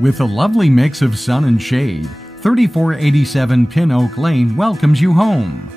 With a lovely mix of sun and shade, 3487 Pin Oak Lane welcomes you home.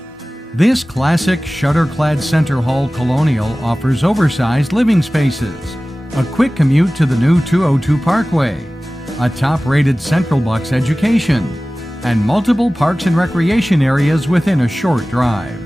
This classic shutter-clad center hall colonial offers oversized living spaces, a quick commute to the new 202 Parkway, a top-rated Central Bucks education, and multiple parks and recreation areas within a short drive.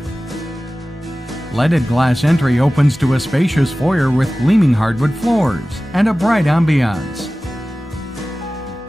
Leaded glass entry opens to a spacious foyer with gleaming hardwood floors and a bright ambiance.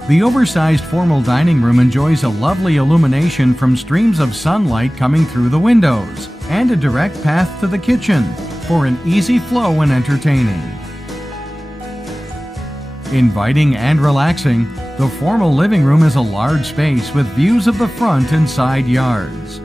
The oversized formal dining room enjoys a lovely illumination from streams of sunlight coming through the windows and a direct path to the kitchen for an easy flow when entertaining. Inviting and relaxing, the formal living room is a large space with views of the front and side yards.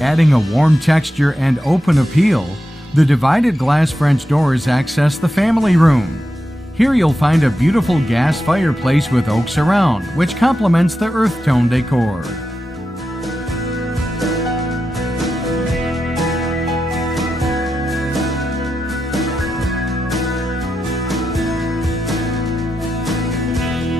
Adding a warm texture and open appeal, the divided glass French doors access the family room. Here you'll find a beautiful gas fireplace with oak surround, which complements the earth tone decor.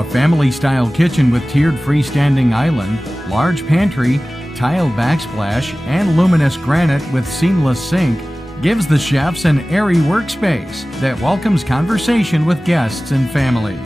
A family style kitchen with tiered freestanding island, large pantry, tiled backsplash, and luminous granite with seamless sink gives the chefs an airy workspace that welcomes conversation with guests and family.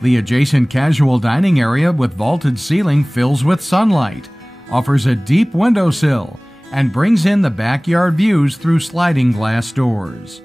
The adjacent casual dining area with vaulted ceiling fills with sunlight, offers a deep windowsill, and brings in the backyard views through sliding glass doors.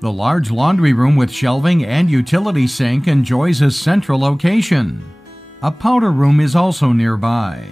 The large laundry room with shelving and utility sink enjoys a central location. A powder room is also nearby.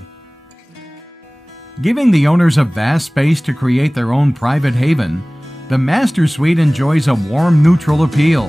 Giving the owners a vast space to create their own private haven, the master suite enjoys a warm neutral appeal,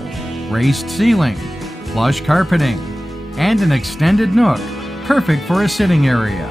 raised ceiling, plush carpeting, and an extended nook, perfect for a sitting area.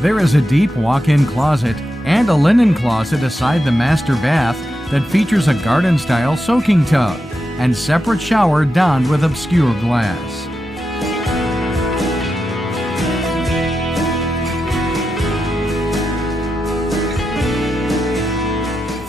There is a deep walk-in closet and a linen closet aside the master bath that features a garden-style soaking tub and separate shower donned with obscure glass.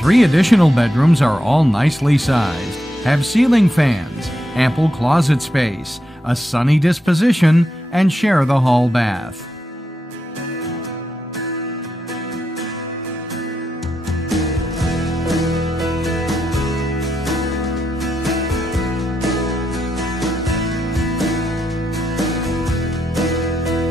Three additional bedrooms are all nicely sized, have ceiling fans, ample closet space, a sunny disposition, and share the hall bath.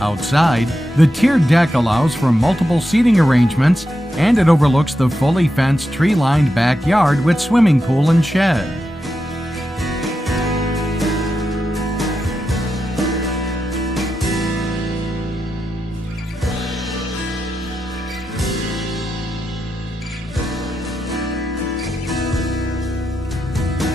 Outside, the tiered deck allows for multiple seating arrangements and it overlooks the fully fenced tree lined backyard with swimming pool and shed.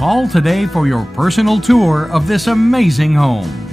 Call today for your personal tour of this amazing home.